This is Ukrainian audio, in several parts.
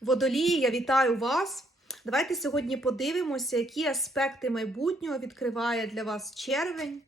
Водолії, я вітаю вас. Давайте сьогодні подивимося, які аспекти майбутнього відкриває для вас червень.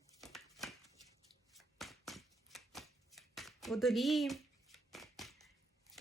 Водолії.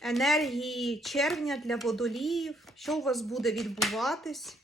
Енергії червня для водоліїв. Що у вас буде відбуватись?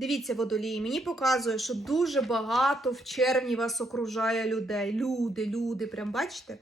Дивіться, водолії, мені показує, що дуже багато в червні вас окружає людей. Люди, люди, прям бачите?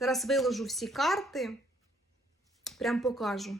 Зараз виложу всі карти, прям покажу.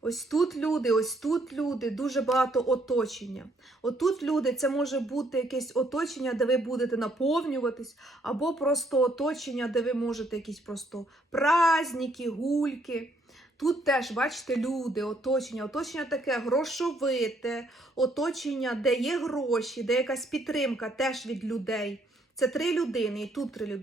Ось тут люди, ось тут люди, дуже багато оточення. Отут люди, це може бути якесь оточення, де ви будете наповнюватись, або просто оточення, де ви можете якісь просто праздники, гульки. Тут теж, бачите, люди, оточення, оточення таке грошовите, оточення, де є гроші, де якась підтримка теж від людей. Це три людини, і тут три людини,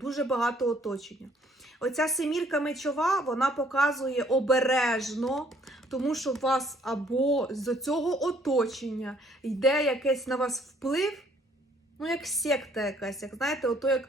дуже багато оточення. Оця семірка мечова, вона показує обережно, тому що у вас або з цього оточення йде якийсь на вас вплив, ну, як секта якась, як знаєте, ото як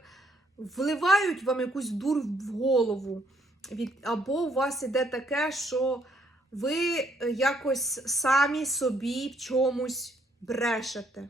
вливають вам якусь дур в голову. Від, або у вас іде таке, що ви якось самі собі в чомусь брешете,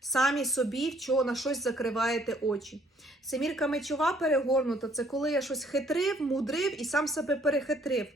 самі собі в чого, на щось закриваєте очі. Семірка мечова перегорнута це коли я щось хитрив, мудрив і сам себе перехитрив.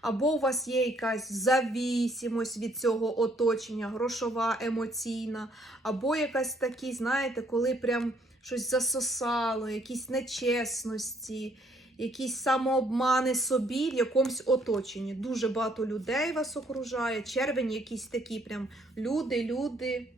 Або у вас є якась завісимость від цього оточення, грошова, емоційна, або якась такі, знаєте, коли прям щось засосало, якісь нечесності якісь самообмани собі в якомусь оточенні. Дуже багато людей вас окружає. Червень, якісь такі прям люди, люди,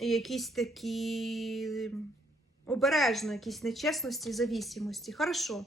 якісь такі обережно, якісь нечесності, завісимості. Хорошо.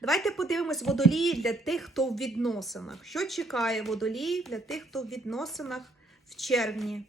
Давайте подивимось водолії для тих, хто в відносинах. Що чекає водолії для тих, хто в відносинах в червні?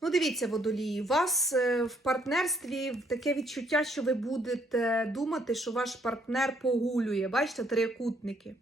Ну, дивіться, водолії, у вас е, в партнерстві таке відчуття, що ви будете думати, що ваш партнер погулює. Бачите, трикутники.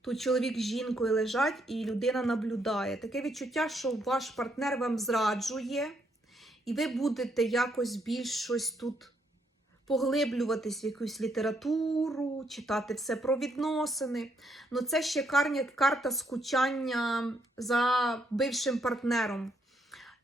Тут чоловік з жінкою лежать і людина наблюдає. Таке відчуття, що ваш партнер вам зраджує, і ви будете якось більш щось тут поглиблюватись в якусь літературу, читати все про відносини. Ну, це ще карта скучання за бившим партнером.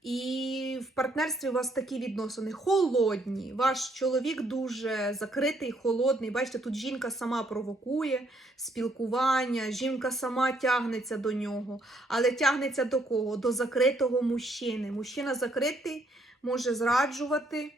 І в партнерстві у вас такі відносини холодні. Ваш чоловік дуже закритий, холодний. Бачите, тут жінка сама провокує спілкування, жінка сама тягнеться до нього. Але тягнеться до кого? До закритого мужчини. Мужчина закритий, може зраджувати,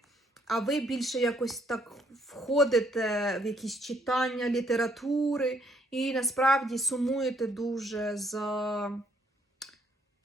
а ви більше якось так входите в якісь читання літератури і насправді сумуєте дуже за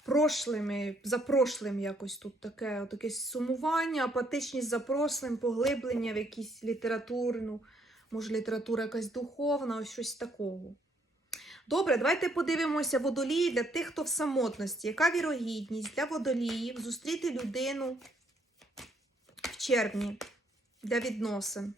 прошлими, за прошлим якось тут таке таке сумування, апатичність за прошлим, поглиблення в якісь літературну, може, література якась духовна, ось щось такого. Добре, давайте подивимося водолії для тих, хто в самотності. Яка вірогідність для водоліїв зустріти людину в червні для відносин?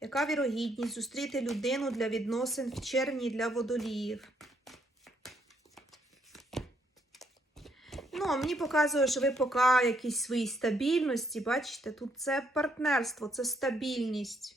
Яка вірогідність зустріти людину для відносин в червні для водоліїв? Ну, а мені показує, що ви поки якісь свої стабільності, бачите, тут це партнерство, це стабільність.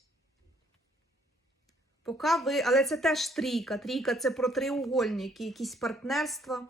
Поки ви, але це теж трійка. Трійка це про триугольники, якісь партнерства.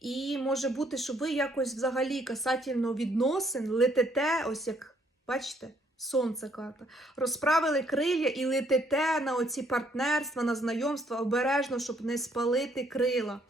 І може бути, що ви якось взагалі касательно відносин летите, ось як, бачите, сонце карта. Розправили крилля і летите на оці партнерства, на знайомства обережно, щоб не спалити крила.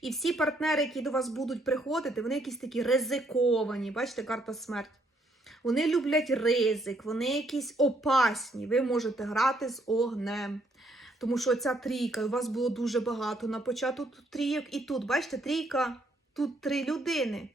І всі партнери, які до вас будуть приходити, вони якісь такі ризиковані. Бачите, карта смерть. Вони люблять ризик, вони якісь опасні. Ви можете грати з огнем. Тому що ця трійка, у вас було дуже багато. На початку трійок і тут, бачите, трійка, тут три людини.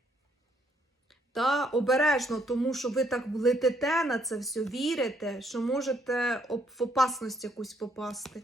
Та обережно, тому що ви так летите на це все, вірите, що можете в опасність якусь попасти.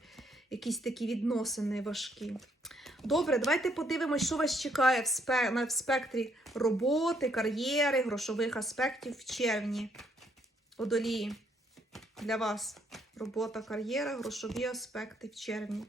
Якісь такі відносини важкі. Добре, давайте подивимось, що вас чекає в, спе... в спектрі роботи, кар'єри, грошових аспектів в червні. Водолії. Для вас робота, кар'єра, грошові аспекти в червні.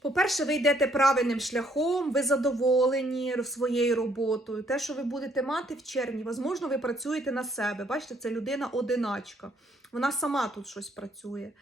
По-перше, ви йдете правильним шляхом, ви задоволені своєю роботою. Те, що ви будете мати в червні, можливо, ви працюєте на себе. Бачите, це людина одиначка. Вона сама тут щось працює.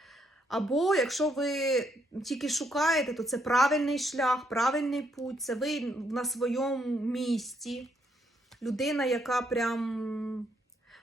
Або якщо ви тільки шукаєте, то це правильний шлях, правильний путь, це ви на своєму місці. Людина, яка прям.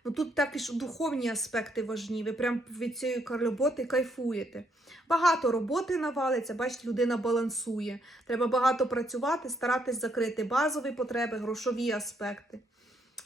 Ну тут також духовні аспекти важні. Ви прям від цієї роботи кайфуєте. Багато роботи навалиться, бачите, людина балансує. Треба багато працювати, старатись закрити базові потреби, грошові аспекти.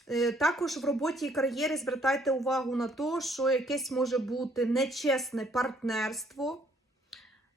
Е, Також в роботі і кар'єрі звертайте увагу на те, що якесь може бути нечесне партнерство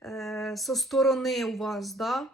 е, со сторони у вас, да?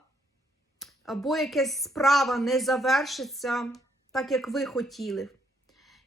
або якась справа не завершиться так, як ви хотіли.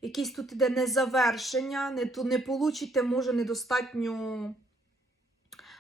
Якісь тут іде незавершення, не, ту- не получите, може, недостатньо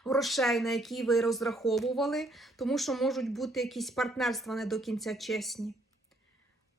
грошей, на які ви розраховували, тому що можуть бути якісь партнерства не до кінця чесні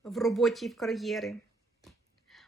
в роботі і в кар'єрі.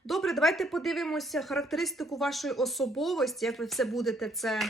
Добре, давайте подивимося характеристику вашої особовості, як ви все будете це.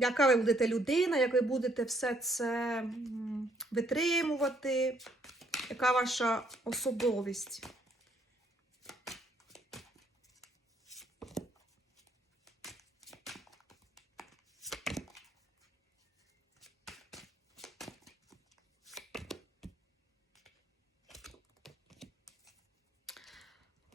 Яка ви будете людина, як ви будете все це витримувати, яка ваша особовість?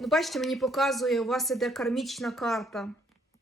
Ну, бачите, мені показує, у вас іде кармічна карта.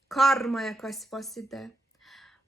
Карма якась у вас іде.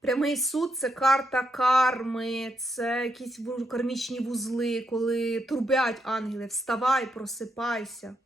Прямий суд це карта карми, це якісь кармічні вузли, коли трубять ангели. Вставай, просипайся.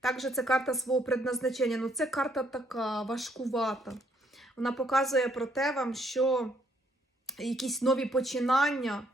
Також це карта свого предназначення. Ну, це карта така важкувата. Вона показує про те вам, що якісь нові починання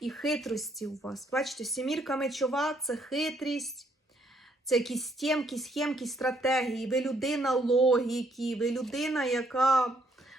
і хитрості у вас. Бачите, сімірка мечова це хитрість. Це якісь стємки, схемки, стратегії. Ви людина логіки, ви людина, яка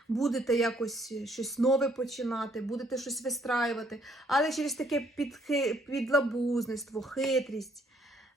будете якось щось нове починати, будете щось вистраювати, але через таке підлабузництво, хитрість.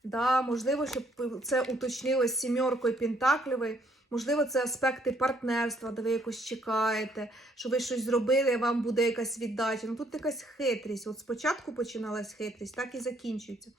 Да, можливо, щоб це уточнилось сімеркою Пентаклівою. Можливо, це аспекти партнерства, де ви якось чекаєте, що ви щось зробили, вам буде якась віддача. Ну тут якась хитрість. От спочатку починалась хитрість, так і закінчується.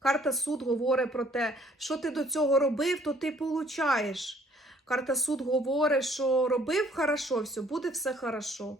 Карта суд говорить про те, що ти до цього робив, то ти получаєш. Карта суд говорить, що робив хорошо, все, буде все хорошо.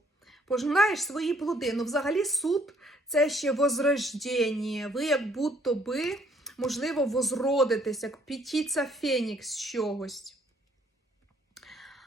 Пожинаєш свої плоди. Ну, взагалі, суд це ще возрождення. Ви як будто би, можливо, возродитесь, як пітіця Фенікс з чогось.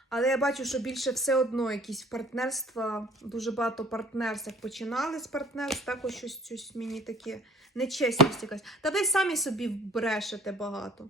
Але я бачу, що більше все одно якісь партнерства, дуже багато партнерств. Починали з партнерств, також щось, щось мені таке нечесність якась. Та ви самі собі брешете багато.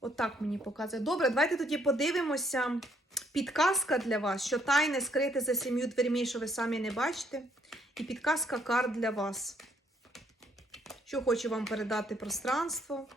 Отак мені показує. Добре, давайте тоді подивимося. Підказка для вас, що тайне скрите за сім'ю дверми, що ви самі не бачите. І підказка карт для вас. Що хочу вам передати пространство.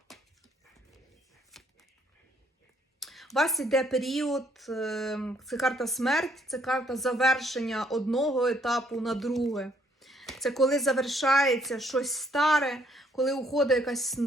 У вас іде період, е, це карта смерть, це карта завершення одного етапу на друге. Це коли завершається щось старе, коли уходить якась,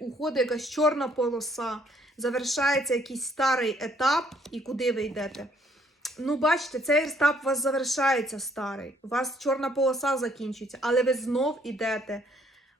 уходить якась чорна полоса, завершається якийсь старий етап, і куди ви йдете. Ну, бачите, цей етап у вас завершається старий. У вас чорна полоса закінчується, але ви знов йдете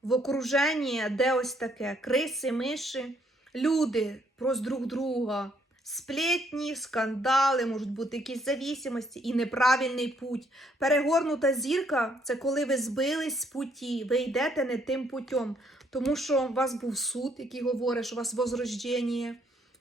в окруженні, де ось таке: криси, миші, люди про друг друга. Сплетні, скандали, можуть бути якісь завісимості і неправильний путь. Перегорнута зірка це коли ви збились з путі, ви йдете не тим путем. Тому що у вас був суд, який говорить, що у вас возрождення,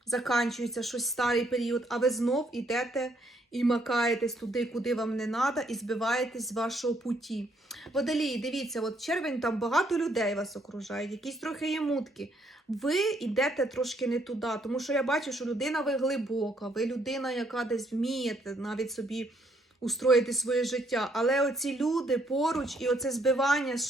заканчується щось старий період, а ви знов йдете і макаєтесь туди, куди вам не треба, і збиваєтесь з вашого путі. Водолії, дивіться, от червень там багато людей вас окружають, якісь трохи є мутки. Ви йдете трошки не туди, тому що я бачу, що людина ви глибока, ви людина, яка десь вмієте навіть собі устроїти своє життя. Але оці люди поруч і оце збивання з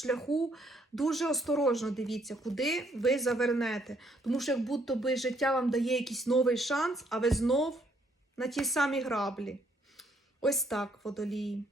шляху. Дуже осторожно дивіться, куди ви завернете. Тому що як будто би життя вам дає якийсь новий шанс, а ви знов на ті самі граблі. Ось так, водолії.